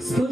スト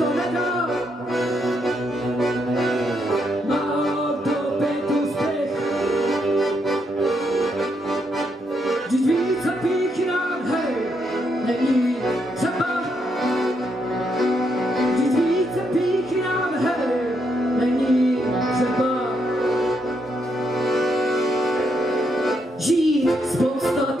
disposto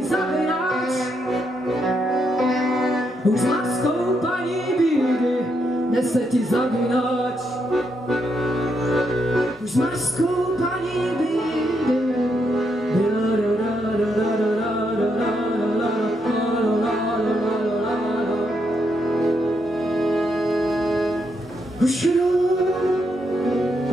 chci zabírat. Už s láskou paní bídy nese ti zavínač. Už s láskou paní bídy Už jenom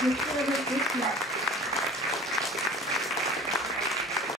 You should.